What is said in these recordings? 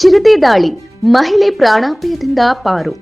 ಚಿರತೆ ದಾಳಿ, ಮಹಿಳೆ ಪ್ರಾಣಾಪಾಯದಿಂದ ಪಾರು.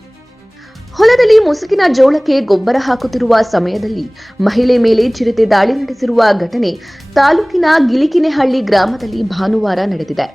ಹೊಲದಲ್ಲಿ ಮುಸುಕಿನ ಜೋಳಕ್ಕೆ ಗೊಬ್ಬರ ಹಾಕುತ್ತಿರುವ ಸಮಯದಲ್ಲಿ ಮಹಿಳೆ ಮೇಲೆ ಚಿರತೆ ದಾಳಿ ನಡೆಸಿರುವ ಘಟನೆ ತಾಲೂಕಿನ ಗಿಲಿಕಿನೆಹಳ್ಳಿ ಗ್ರಾಮದಲ್ಲಿ ಭಾನುವಾರ ನಡೆದಿದೆ.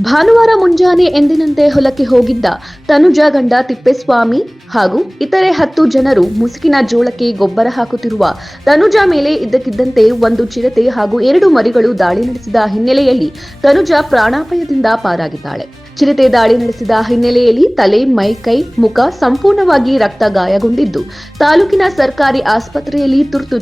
ಭಾನುವಾರ ಮುಂಜಾನೆ ಎಂದಿನಂತೆ ಹೊಲಕ್ಕೆ ಹೋಗಿದ್ದ ತನುಜ ಗಂಡ ತಿಪ್ಪೇಸ್ವಾಮಿ ಹಾಗೂ ಇತರೆ ಹತ್ತು ಜನರು ಮುಸುಕಿನ ಜೋಳಕ್ಕೆ ಗೊಬ್ಬರ ಹಾಕುತ್ತಿರುವ ತನುಜ ಮೇಲೆ ಇದ್ದಕ್ಕಿದ್ದಂತೆ ಒಂದು ಚಿರತೆ ಹಾಗೂ ಎರಡು ಮರಿಗಳು ದಾಳಿ ನಡೆಸಿದ ಹಿನ್ನೆಲೆಯಲ್ಲಿ ತನುಜ ಪ್ರಾಣಾಪಾಯದಿಂದ ಪಾರಾಗಿದ್ದಾಳೆ. ಚಿರತೆ ದಾಳಿ ನಡೆಸಿದ ಹಿನ್ನೆಲೆಯಲ್ಲಿ ತಲೆ, ಮೈ, ಕೈ, ಮುಖ ಸಂಪೂರ್ಣವಾಗಿ ರಕ್ತ ಗಾಯಗೊಂಡಿದ್ದು ತಾಲೂಕಿನ ಸರ್ಕಾರಿ ಆಸ್ಪತ್ರೆಯಲ್ಲಿ ತುರ್ತು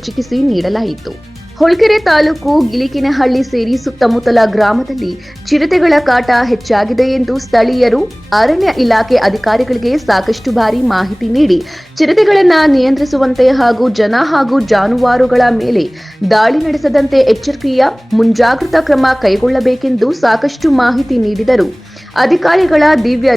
ಚಿಕಿತ್ಸೆ ನೀಡಲಾಯಿತು. ಹೊಳ್ಕೆರೆ ತಾಲೂಕು ಗಿಲಿಕಿನಹಳ್ಳಿ ಸೇರಿ ಸುತ್ತಮುತ್ತಲ ಗ್ರಾಮದಲ್ಲಿ ಚಿರತೆಗಳ ಕಾಟ ಹೆಚ್ಚಾಗಿದೆ ಎಂದು ಸ್ಥಳೀಯರು ಅರಣ್ಯ ಇಲಾಖೆ ಅಧಿಕಾರಿಗಳಿಗೆ ಸಾಕಷ್ಟು ಬಾರಿ ಮಾಹಿತಿ ನೀಡಿ, ಚಿರತೆಗಳನ್ನು ನಿಯಂತ್ರಿಸುವಂತೆ ಹಾಗೂ ಜನ ಹಾಗೂ ಜಾನುವಾರುಗಳ ಮೇಲೆ ದಾಳಿ ನಡೆಸದಂತೆ ಎಚ್ಚರಿಕೆಯ ಮುಂಜಾಗ್ರತಾ ಕ್ರಮ ಕೈಗೊಳ್ಳಬೇಕೆಂದು ಸಾಕಷ್ಟು ಮಾಹಿತಿ ನೀಡಿದರು. ಅಧಿಕಾರಿಗಳ ದಿವ್ಯ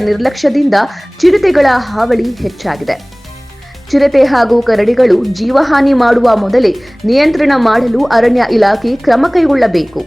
ನಿರ್ಲಕ್ಷ್ಯದಿಂದ ಚಿರತೆಗಳ ಹಾವಳಿ ಹೆಚ್ಚಾಗಿದೆ. ಚಿರತೆ ಹಾಗೂ ಕರಡಿಗಳು ಜೀವಹಾನಿ ಮಾಡುವ ಮೊದಲೇ ನಿಯಂತ್ರಣ ಮಾಡಲು ಅರಣ್ಯ ಇಲಾಖೆ ಕ್ರಮ ಕೈಗೊಳ್ಳಬೇಕು.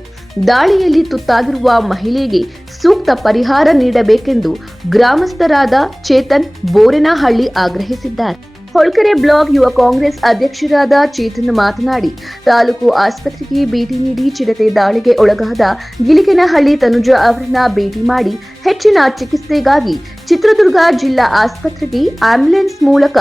ದಾಳಿಯಲ್ಲಿ ತುತ್ತಾಗಿರುವ ಮಹಿಳೆಗೆ ಸೂಕ್ತ ಪರಿಹಾರ ನೀಡಬೇಕೆಂದು ಗ್ರಾಮಸ್ಥರಾದ ಚೇತನ್ ಬೋರೆನಹಳ್ಳಿ ಆಗ್ರಹಿಸಿದ್ದಾರೆ. ಹೊಳ್ಕೆರೆ ಬ್ಲಾಕ್ ಯುವ ಕಾಂಗ್ರೆಸ್ ಅಧ್ಯಕ್ಷರಾದ ಚೇತನ್ ಮಾತನಾಡಿ, ತಾಲೂಕು ಆಸ್ಪತ್ರೆಗೆ ಭೇಟಿ ನೀಡಿ ಚಿರತೆ ದಾಳಿಗೆ ಒಳಗಾದ ಗಿಲಿಕೆನಹಳ್ಳಿ ತನುಜ ಅವರನ್ನ ಭೇಟಿ ಮಾಡಿ ಹೆಚ್ಚಿನ ಚಿಕಿತ್ಸೆಗಾಗಿ ಚಿತ್ರದುರ್ಗ ಜಿಲ್ಲಾ ಆಸ್ಪತ್ರೆಗೆ ಆಂಬ್ಯುಲೆನ್ಸ್ ಮೂಲಕ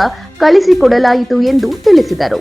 ಕಳಿಸಿಕೊಡಲಾಯಿತು ಎಂದು ತಿಳಿಸಿದರು.